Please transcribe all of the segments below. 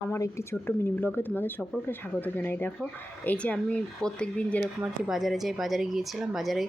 আমার একটি ছোট্ট মিনি ব্লগে তোমাদের সকলকে স্বাগত জানাই। দেখো, এই যে আমি প্রত্যেক দিন যেরকম আর কি বাজারে যাই, বাজারে গিয়েছিলাম, বাজারে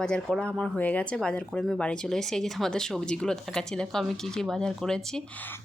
বাজার করা আমার হয়ে গেছে। বাজার করে আমি বাড়ি চলে এসেছি। এই যে তোমাদের সবজিগুলো দেখাচ্ছি, দেখো আমি কী কী বাজার করেছি।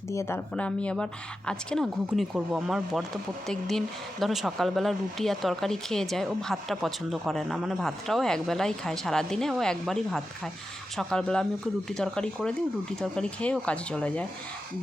দিয়ে তারপরে আমি আবার আজকে না ঘুগনি করব। আমার বর তো প্রত্যেক দিন ধরো সকালবেলা রুটি আর তরকারি খেয়ে যায়, ও ভাতটা পছন্দ করে না। মানে ভাতটাও একবেলাই খায় সারাদিনে, ও একবারই ভাত খায়। সকালবেলা আমি ওকে রুটি তরকারি করে দিই, রুটি তরকারি খেয়ে ও কাজে চলে যায়।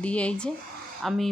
দিয়ে এই যে আমি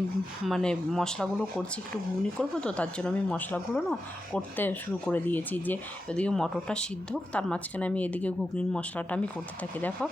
মানে মশলাগুলো করছি, একটু ঘুগনি করব তো, তার জন্য আমি মশলাগুলো না করতে শুরু করে দিয়েছি যে এদিকে মটরটা সিদ্ধ হোক, তার মাঝখানে আমি এদিকে ঘুগনির মশলাটা আমি করতে থাকি। দেখো,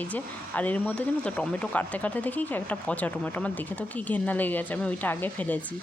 এই যে, আর এর মধ্যে জানো তো, টমেটো কাটতে কাটতে দেখি কি একটা পচা টমেটো, আমার দেখে তো কি ঘেন্না লেগে গেছে, আমি ওইটা আগে ফেলেছি।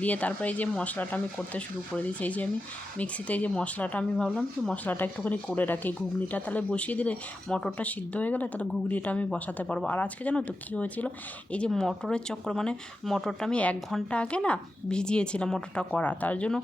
দিয়ে তারপরে এই যে মশলাটা আমি করতে শুরু করে দিয়েছি, এই যে আমি মিক্সিতে এই যে মশলাটা আমি ভাবলাম কি, মশলাটা একটুখানি করে রাখি, ঘুগনিটা তাহলে বসিয়ে দিলে মটরটা সিদ্ধ হয়ে গেলে তাহলে ঘুগনিটা আমি বসাতে পারব। আর আজকে জানো তো কী হয়েছিল, এই যে মটরের চক্কর মানে মটরটা আমি এক ঘণ্টা আগে না ভিজিয়েছিলাম মটরটা করা। তার জন্য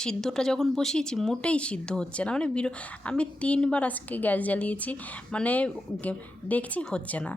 সিদ্ধটা যখন বসিয়েছি মোটেই সিদ্ধ হচ্ছে না। মানে বিরো আমি তিনবার আজকে গ্যাস জ্বালিয়েছি মানে দেখছি হচ্ছে না।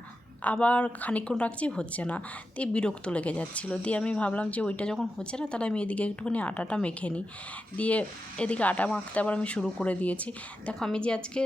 আবার খানিকক্ষণ রাখছি, হচ্ছে না। দিয়ে বিরক্ত লেগে যাচ্ছিল। দিয়ে আমি ভাবলাম যে ওইটা যখন হচ্ছে না, তাহলে আমি এদিকে একটুখানি আটাটা মেখে নিই। দিয়ে এদিকে আটা মাখতে আবার আমি শুরু করে দিয়েছি। দেখো আমি যে আজকে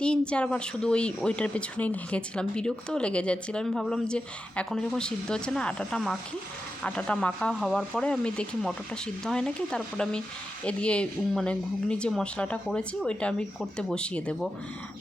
তিন চারবার শুধু ওই ওইটার পেছনেই লেগেছিলাম, বিরক্তও লেগে যাচ্ছিল। আমি ভাবলাম যে এখনও যখন সিদ্ধ হচ্ছে না, আটাটা মাখি। আটাটা মাখা হওয়ার পরে আমি দেখি মটরটা সিদ্ধ হয় নাকি, তারপর আমি এদিকে মানে ঘুগনি যে মশলাটা করেছি, ওইটা আমি করতে বসিয়ে দেবো।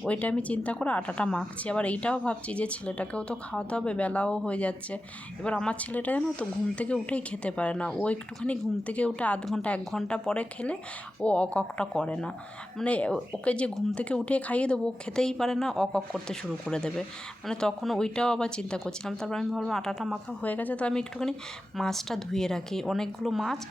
ওইটা আমি চিন্তা করে আটাটা মাখছি। আবার এইটাও ভাবছি যে ছেলেটাকেও তো খাওয়াতে হবে, বেলাও হয়ে যাচ্ছে। এবার আমার ছেলেটা জানো তো ঘুম থেকে উঠেই খেতে পারে না। ও একটুখানি ঘুম থেকে উঠে আধ ঘণ্টা, এক ঘণ্টা পরে খেলে ও অককটা করে না। মানে ওকে যে ঘুম থেকে উঠে খাইয়ে দেবো, ও খেতেই পারে না, অকক করতে শুরু করে দেবে। মানে তখন ওইটাও আবার চিন্তা করছিলাম। তারপর আমি ভাবলাম, আটাটা মাখা হয়ে গেছে, তো আমি একটুখানি মাছটা ধুয়ে রাখি। অনেকগুলো মাছ,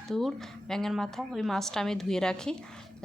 দূর ব্যাঙের মাথা, ওই মাছটা আমি ধুয়ে রাখি।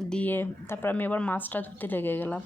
দিয়ে তারপর আমি এবার মাছটা ধুতে লেগে গেলাম।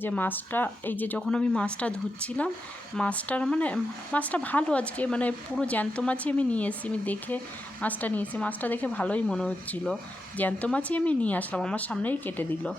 যে মাছটা, এই যে যখন আমি মাছটা ধুচ্ছিলাম, মাছটার মানে মাছটা ভালো আজকে মানে পুরো জ্যান্ত মাছই আমি নিয়ে এসেছি। আমি দেখে মাছটা নিয়ে এসেছি। মাছটা দেখে ভালোই মনে হচ্ছিল। জ্যান্ত মাছই আমি নিয়ে আসলাম। আমার সামনেই কেটে দিল।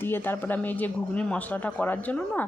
দিয়ে তারপরে আমি এই যে ঘুগনির মশলাটা করার জন্য না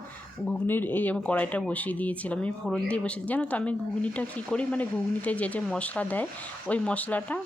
ঘুগনির এই আমি কড়াইটা বসিয়ে দিয়েছিলাম, আমি ফোড়ন দিয়ে বসিয়ে জানো তো আমি ঘুগনিটা কী করি? মানে ঘুগনিতে যে যে মশলা দেয়, ওই মশলাটা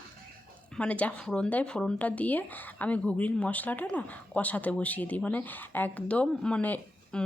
মানে যা ফোড়ন দেয়, ফোড়নটা দিয়ে আমি ঘুগনির মশলাটা না কষাতে বসিয়ে দিই। মানে একদম মানে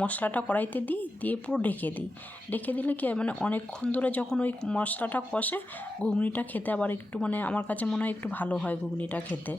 মশলাটা কড়াইতে দিই, দিয়ে পুরো ঢেকে দিই। ঢেকে দিলে কি মানে অনেকক্ষণ ধরে যখন ওই মশলাটা কষে, ঘুগনিটা খেতে আবার একটু মানে আমার কাছে মনে হয় একটু ভালো হয় ঘুগনিটা খেতে।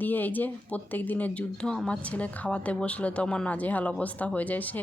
দিয়ে এই যে প্রত্যেক দিনের যুদ্ধ, আমার ছেলে খাওয়াতে বসলে তো আমার নাজেহাল অবস্থা হয়ে যায়। সে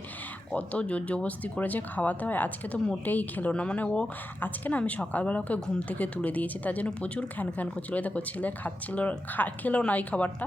কত জোর জবস্তি করে যে খাওয়াতে হয়, আজকে তো মোটেই খেলো না। মানে ও আজকে না আমি সকালবেলা ওকে ঘুম থেকে তুলে দিয়েছি, তার জন্য প্রচুর খ্যান খ্যান করছিল দেখো, ছেলে খাচ্ছিলো, খা, খেলো না ওই খাবারটা।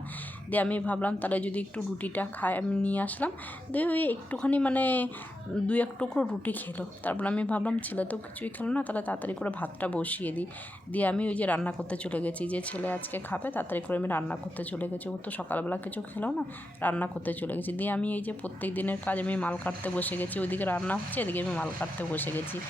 দিয়ে আমি ভাবলাম, তাহলে যদি একটু রুটিটা খায়, আমি নিয়ে আসলাম। দিয়ে ওই একটুখানি মানে দু এক টুকরো রুটি খেলো। তারপর আমি ভাবলাম, ছেলে তো কিছুই খেলো না, তাহলে তাড়াতাড়ি করে ভাতটা বসিয়ে দিই। দিয়ে আমি ওই যে রান্না করতে চলে গেছি। যে ছেলে আজকে খাবে, তাড়াতাড়ি করে আমি রান্না করতে চলে গেছি। ও তো সকালবেলা কিছু খেলো না, রান্না করতে চলে গেছি। দিয়ে আমি এই যে প্রত্যেক দিনের কাজ, আমি মাল কাটতে বসে গেছি। ওইদিকে রান্না হচ্ছে, এদিকে আমি মাল কাটতে বসে গেছি।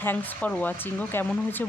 থ্যাংকস ফর ওয়াচিংও কেমন হয়েছে